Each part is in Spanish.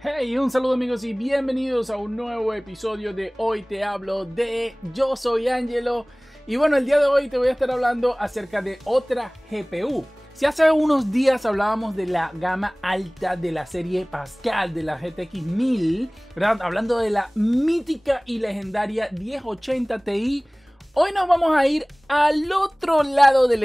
Hey, un saludo amigos y bienvenidos a un nuevo episodio de Hoy Te Hablo de Yo Soy Angelo. Y bueno, el día de hoy te voy a estar hablando acerca de otra GPU. Si hace unos días hablábamos de la gama alta de la serie Pascal, de la GTX 1000, ¿verdad? Hablando de la mítica y legendaria 1080 Ti. Hoy nos vamos a ir al otro lado del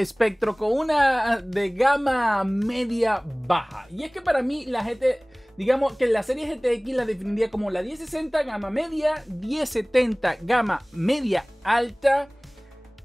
espectro con una de gama media baja. Y es que para mí la GT Digamos que la serie GTX la definiría como la 1060 gama media, 1070 gama media alta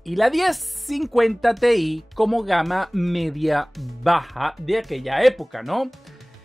y la 1050 Ti como gama media baja de aquella época, ¿no?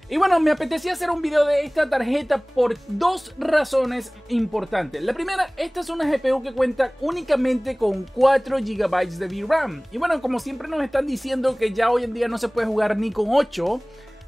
Y bueno, me apetecía hacer un video de esta tarjeta por dos razones importantes. La primera, esta es una GPU que cuenta únicamente con 4 GB de VRAM. Y bueno, como siempre nos están diciendo que ya hoy en día no se puede jugar ni con 8,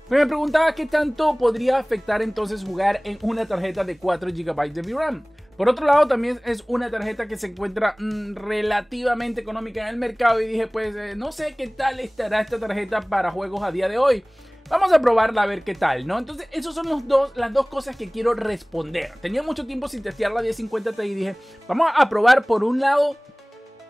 me preguntaba qué tanto podría afectar entonces jugar en una tarjeta de 4 GB de VRAM. Por otro lado, también es una tarjeta que se encuentra mm, relativamente económica en el mercado y dije, pues eh, no sé qué tal estará esta tarjeta para juegos a día de hoy. Vamos a probarla a ver qué tal, ¿no? Entonces, esas son los dos, las dos cosas que quiero responder. Tenía mucho tiempo sin testear la 1050 Ti y dije, vamos a probar por un lado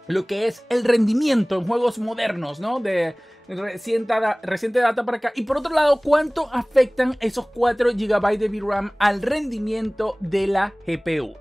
lo que es el rendimiento en juegos modernos, ¿no? De reciente, data para acá. Y por otro lado, ¿cuánto afectan esos 4 GB de VRAM al rendimiento de la GPU?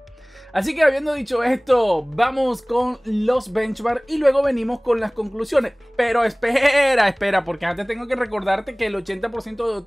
Así que habiendo dicho esto, vamos con los benchmarks y luego venimos con las conclusiones. Pero espera, espera, porque antes tengo que recordarte que el 80%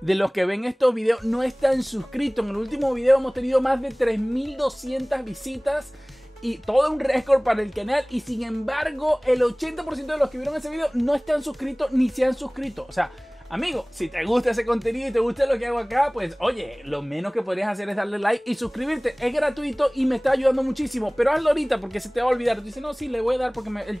de, los que ven estos videos no están suscritos. En el último video hemos tenido más de 3200 visitas y todo un récord para el canal y sin embargo el 80% de los que vieron ese video no están suscritos ni se han suscrito. O sea, amigo, si te gusta ese contenido y te gusta lo que hago acá, pues oye, lo menos que podrías hacer es darle like y suscribirte. Es gratuito y me está ayudando muchísimo, pero hazlo ahorita porque se te va a olvidar. Dice, no, sí, le voy a dar porque el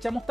chamo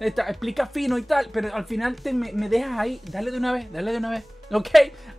está, explica fino y tal, pero al final te, me, me dejas ahí, dale de una vez, dale de una vez. ¿Ok?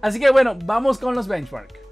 Así que bueno, vamos con los benchmarks.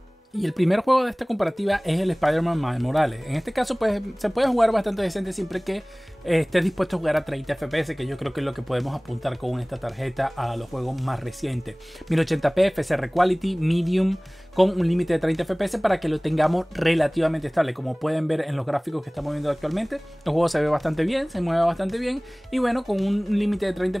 Y el primer juego de esta comparativa es el Spider-Man Morales. En este caso, pues se puede jugar bastante decente siempre que eh, estés dispuesto a jugar a 30 FPS, que yo creo que es lo que podemos apuntar con esta tarjeta a los juegos más recientes. 1080p, FSR Quality, Medium, con un límite de 30 FPS para que lo tengamos relativamente estable. Como pueden ver en los gráficos que estamos viendo actualmente, el juego se ve bastante bien, se mueve bastante bien. Y bueno, con un límite de 30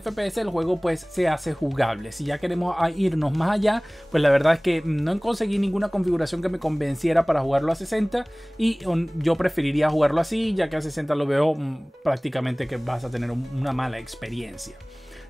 FPS, el juego pues se hace jugable. Si ya queremos irnos más allá, pues la verdad es que no conseguí ninguna configuración que me convenciera para jugarlo a 60 y yo preferiría jugarlo así, ya que a 60 lo veo mm, prácticamente que vas a tener una mala experiencia.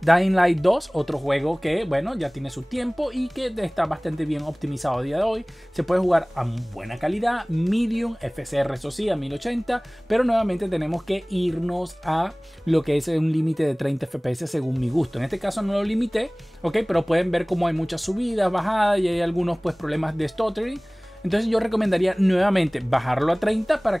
Dying Light 2, otro juego que, bueno, ya tiene su tiempo y que está bastante bien optimizado a día de hoy. Se puede jugar a buena calidad, medium, FCR eso sí, a 1080, pero nuevamente tenemos que irnos a lo que es un límite de 30 FPS según mi gusto. En este caso no lo limité, ok, pero pueden ver cómo hay muchas subidas, bajadas y hay algunos pues problemas de stuttering. Entonces yo recomendaría nuevamente bajarlo a 30 para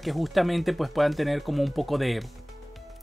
que justamente pues puedan tener como un poco de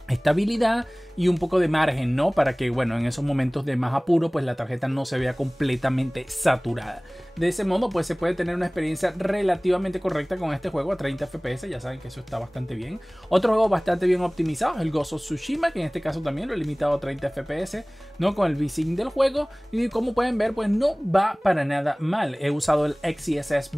estabilidad y un poco de margen, ¿no? Para que, bueno, en esos momentos de más apuro, pues la tarjeta no se vea completamente saturada. De ese modo, pues se puede tener una experiencia relativamente correcta con este juego a 30 FPS. Ya saben que eso está bastante bien. Otro juego bastante bien optimizado es el of Tsushima, que en este caso también lo he limitado a 30 FPS, ¿no? Con el VSync del juego. Y como pueden ver, pues no va para nada mal. He usado el XeSS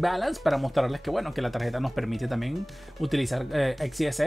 Balance para mostrarles que, bueno, que la tarjeta nos permite también utilizar eh,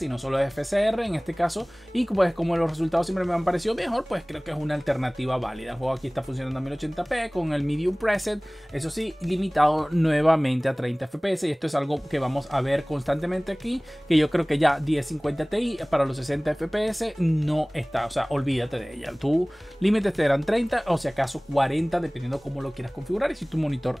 y no solo FSR en este caso. Y pues como los resultados siempre me han parecido mejor, pues creo que es una alternativa válida. El juego aquí está funcionando a 1080p con el medium preset, eso sí, limitado nuevamente a 30 fps. Y esto es algo que vamos a ver constantemente aquí, que yo creo que ya 1050 Ti para los 60 fps no está, o sea, olvídate de ella. Tu límite te eran 30 o si acaso 40, dependiendo cómo lo quieras configurar y si tu monitor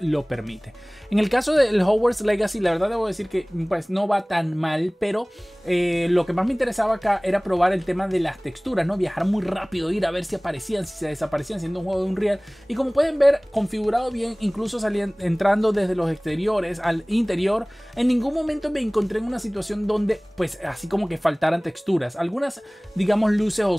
lo permite. En el caso del Hogwarts Legacy, la verdad debo decir que pues no va tan mal, pero eh, lo que más me interesaba acá era probar el tema de las texturas ¿no? Viajar muy rápido, ir a ver si aparecían, si se desaparecían, siendo un juego de un real. Y como pueden ver, configurado bien, incluso salían, entrando desde los exteriores al interior, en ningún momento me encontré en una situación donde, pues, así como que faltaran texturas. Algunas, digamos, luces o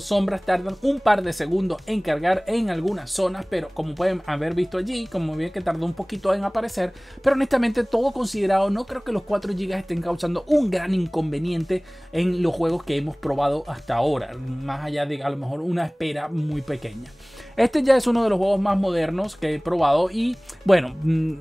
sombras tardan un par de segundos en cargar en algunas zonas, pero como pueden haber visto allí, como bien que tardó un poquito en aparecer, pero honestamente todo considerado, no creo que los 4 GB estén causando un gran inconveniente en los juegos que hemos probado hasta ahora, más allá de a lo mejor una espera muy pequeña. Este ya es uno de los juegos más modernos que he probado y bueno... Mm,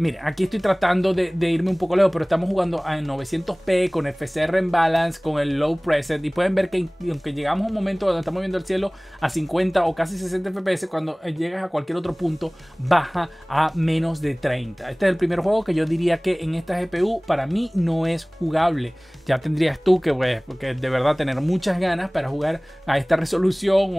Mire, aquí estoy tratando de, irme un poco lejos, pero estamos jugando a 900p con FCR en balance, con el low preset. Y pueden ver que aunque llegamos a un momento donde estamos viendo el cielo a 50 o casi 60 fps, cuando eh, llegas a cualquier otro punto baja a menos de 30. Este es el primer juego que yo diría que en esta GPU para mí no es jugable. Ya tendrías tú que, pues, que de verdad tener muchas ganas para jugar a esta resolución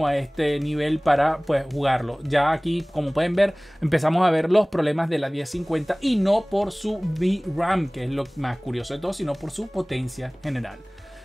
o a este nivel para pues, jugarlo. Ya aquí, como pueden ver, empezamos a ver los problemas de la 1050 y no por su VRAM, que es lo más curioso de todo, sino por su potencia general.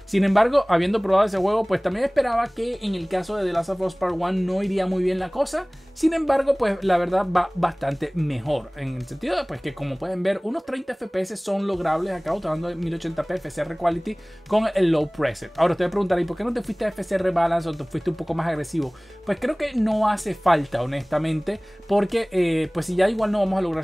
Sin embargo, habiendo probado ese juego, pues también esperaba que en el caso de The Last of Us Part 1 no iría muy bien la cosa. Sin embargo, pues la verdad va bastante mejor. En el sentido de pues, que como pueden ver, unos 30 FPS son logrables acá, usando 1080p FCR Quality con el low preset. Ahora ustedes preguntarán, ¿por qué no te fuiste a FCR Balance o te fuiste un poco más agresivo? Pues creo que no hace falta, honestamente, porque eh, pues si ya igual no vamos a lograr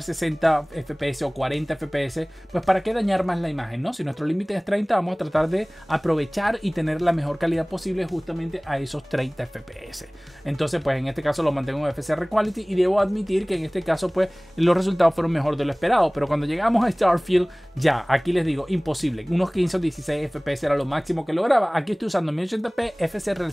60 FPS o 40 FPS, pues para qué dañar más la imagen, ¿no? Si nuestro límite es 30, vamos a tratar de aprovechar y tener la mejor calidad posible justamente a esos 30 FPS. Entonces, pues en este caso lo mantengo en FSR Quality y debo admitir que en este caso, pues los resultados fueron mejor de lo esperado. Pero cuando llegamos a Starfield, ya, aquí les digo, imposible. Unos 15 o 16 FPS era lo máximo que lograba. Aquí estoy usando 1080p, FSR del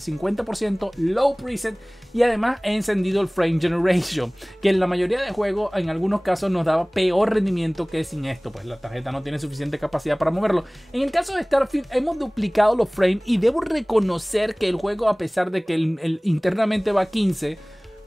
50%, low preset y además he encendido el frame generation, que en la mayoría de juegos, en algunos casos, nos daba peor rendimiento que sin esto. Pues la tarjeta no tiene suficiente capacidad para moverlo. En el caso de Starfield, hemos duplicado los frames y debo reconocer que el juego, a pesar de que internamente va a 15,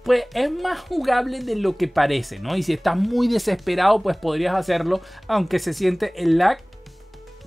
pues es más jugable de lo que parece, ¿no? Y si estás muy desesperado, pues podrías hacerlo, aunque se siente el lag.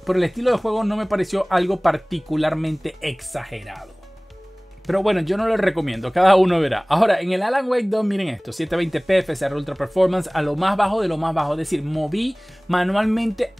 Por el estilo de juego no me pareció algo particularmente exagerado. Pero bueno, yo no lo recomiendo, cada uno verá. Ahora, en el Alan Wake 2, miren esto, 720p, FSR Ultra Performance, a lo más bajo de lo más bajo. Es decir, moví manualmente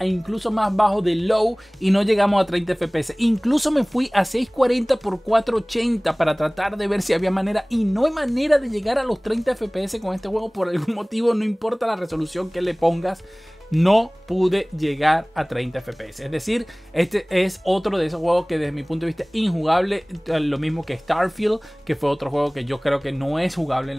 incluso más bajo de low y no llegamos a 30 FPS. Incluso me fui a 640 x 480 para tratar de ver si había manera y no hay manera de llegar a los 30 FPS con este juego por algún motivo, no importa la resolución que le pongas no pude llegar a 30 FPS. Es decir, este es otro de esos juegos que desde mi punto de vista injugable, eh, lo mismo que Starfield, que fue otro juego que yo creo que no es jugable en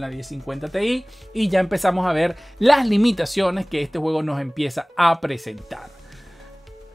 la 1050 Ti y ya empezamos a ver las limitaciones que este juego nos empieza a presentar. imitar.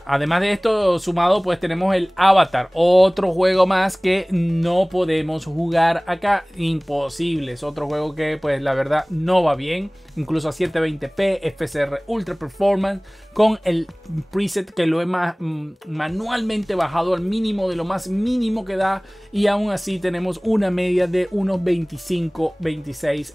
Además de esto, sumado, pues tenemos el Avatar, otro juego más que no podemos jugar acá. Imposible, es otro juego que, pues la verdad, no va bien. Incluso a 720p, FSR Ultra Performance, con el preset que lo he mm, manualmente bajado al mínimo de lo más mínimo que da. Y aún así tenemos una media de unos 25-26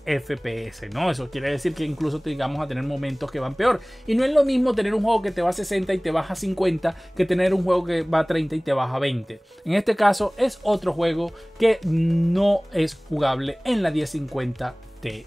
FPS, ¿no? Eso quiere decir que incluso tengamos a tener momentos que van peor. Y no es lo mismo tener un juego que te va a 60 y te baja a 50 cuenta que tener un juego que va a 30 y te baja a 20. En este caso es otro juego que no es jugable en la 1050 Ti.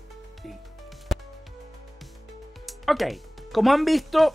Ok, como han visto,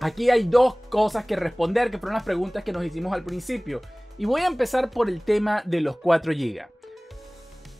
aquí hay dos cosas que responder, que fueron las preguntas que nos hicimos al principio. Y voy a empezar por el tema de los 4 GB.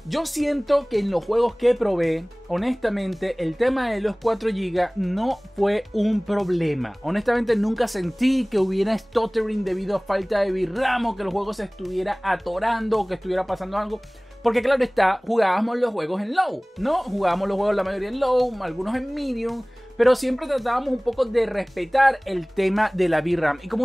Yo siento que en los juegos que probé, honestamente, el tema de los 4 GB no fue un problema. Honestamente, nunca sentí que hubiera stuttering debido a falta de VRAM o que el juego se estuviera atorando o que estuviera pasando algo. Porque claro está, jugábamos los juegos en low, ¿no? Jugábamos los juegos la mayoría en low, algunos en medium, pero siempre tratábamos un poco de respetar el tema de la VRAM. Y como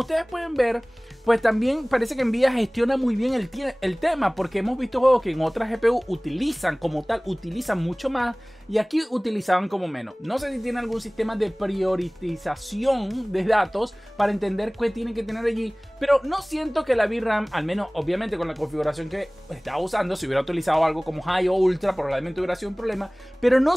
ustedes pueden ver, pues también parece que Nvidia gestiona muy bien el, el, tema, porque hemos visto juegos que en otras GPU utilizan como tal, utilizan mucho más, y aquí utilizaban como menos. No sé si tiene algún sistema de priorización de datos para entender qué tienen que tener allí, pero no siento que la VRAM, al menos obviamente con la configuración que estaba usando, si hubiera utilizado algo como High o Ultra, probablemente hubiera sido un problema, pero no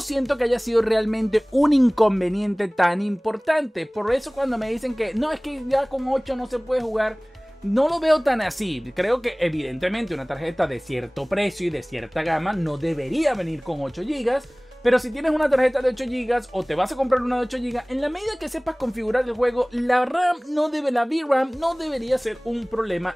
siento que haya sido realmente un inconveniente tan importante. Por eso cuando me dicen que no, es que ya con 8 no se puede jugar, no lo veo tan así. Creo que evidentemente una tarjeta de cierto precio y de cierta gama no debería venir con 8 GB. Pero si tienes una tarjeta de 8 GB o te vas a comprar una de 8 GB, en la medida que sepas configurar el juego, la RAM no debe, la VRAM no debería ser un problema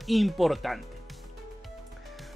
importante.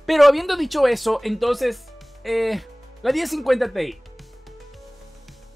Pero habiendo dicho eso, entonces, eh, la 1050 Ti.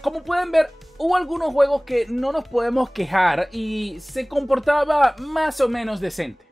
Como pueden ver, hubo algunos juegos que no nos podemos quejar y se comportaba más o menos decente.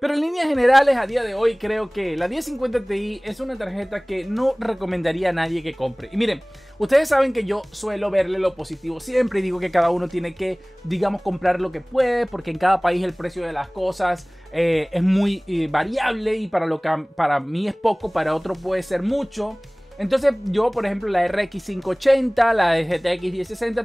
Pero en líneas generales, a día de hoy, creo que la 1050 Ti es una tarjeta que no recomendaría a nadie que compre. Y miren, ustedes saben que yo suelo verle lo positivo siempre y digo que cada uno tiene que, digamos, comprar lo que puede, porque en cada país el precio de las cosas eh, es muy eh, variable y para, lo que para mí es poco, para otro puede ser mucho. Entonces yo, por ejemplo, la RX 580, la GTX 1060,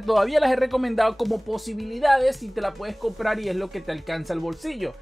todavía las he recomendado como posibilidades si te la puedes comprar y es lo que te alcanza el bolsillo.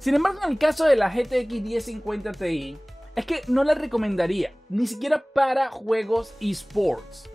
Sin embargo, en el caso de la GTX 1050 Ti, es que no la recomendaría, ni siquiera para juegos esports.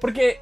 Porque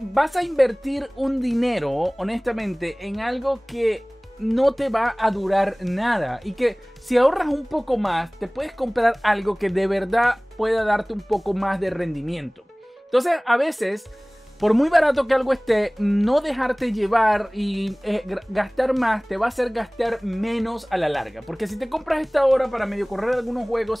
vas a invertir un dinero, honestamente, en algo que no te va a durar nada. Y que si ahorras un poco más, te puedes comprar algo que de verdad pueda darte un poco más de rendimiento. Entonces, a veces por muy barato que algo esté, no dejarte llevar y eh, gastar más te va a hacer gastar menos a la larga. Porque si te compras esta hora para medio correr algunos juegos,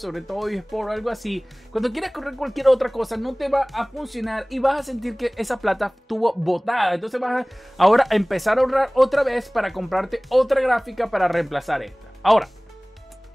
sobre todo eSport o algo así, cuando quieras correr cualquier otra cosa no te va a funcionar y vas a sentir que esa plata estuvo botada. Entonces vas a ahora a empezar a ahorrar otra vez para comprarte otra gráfica para reemplazar esta. Ahora,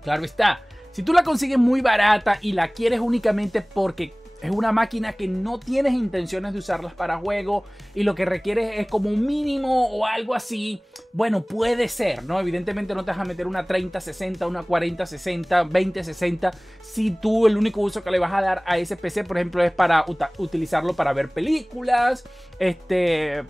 claro está. Si tú la consigues muy barata y la quieres únicamente porque es una máquina que no tienes intenciones de usarlas para juego y lo que requieres es como un mínimo o algo así. Bueno, puede ser, ¿no? Evidentemente no te vas a meter una 30-60, una 40-60, 20-60 si tú el único uso que le vas a dar a ese PC, por ejemplo, es para utilizarlo para ver películas, este,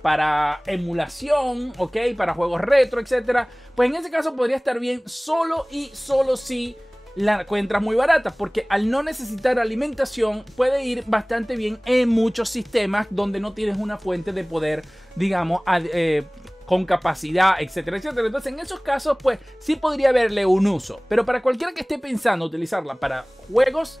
para emulación, ¿ok? Para juegos retro, etcétera. Pues en ese caso podría estar bien solo y solo si la encuentras muy barata porque al no necesitar alimentación puede ir bastante bien en muchos sistemas donde no tienes una fuente de poder, digamos, eh, con capacidad, etcétera, etcétera. Entonces, en esos casos, pues sí podría haberle un uso. Pero para cualquiera que esté pensando utilizarla para juegos,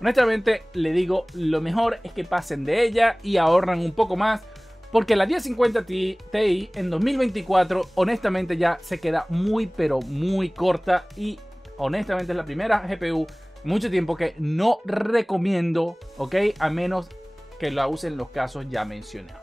honestamente le digo, lo mejor es que pasen de ella y ahorran un poco más. Porque la 1050 Ti en 2024, honestamente ya se queda muy, pero muy corta y honestamente es la primera GPU mucho tiempo que no recomiendo, ¿ok? A menos que la usen en los casos ya mencionados.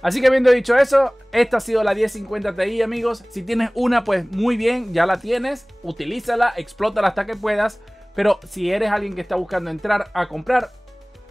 Así que habiendo dicho eso, esta ha sido la 1050 Ti, amigos. Si tienes una, pues muy bien, ya la tienes. Utilízala, explótala hasta que puedas. Pero si eres alguien que está buscando entrar a comprar,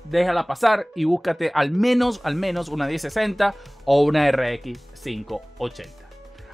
déjala pasar y búscate al menos, al menos una 1060 o una RX 580.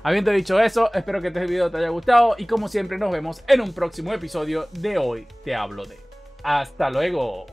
Habiendo dicho eso, espero que este video te haya gustado y como siempre nos vemos en un próximo episodio de Hoy Te Hablo De. Hasta luego.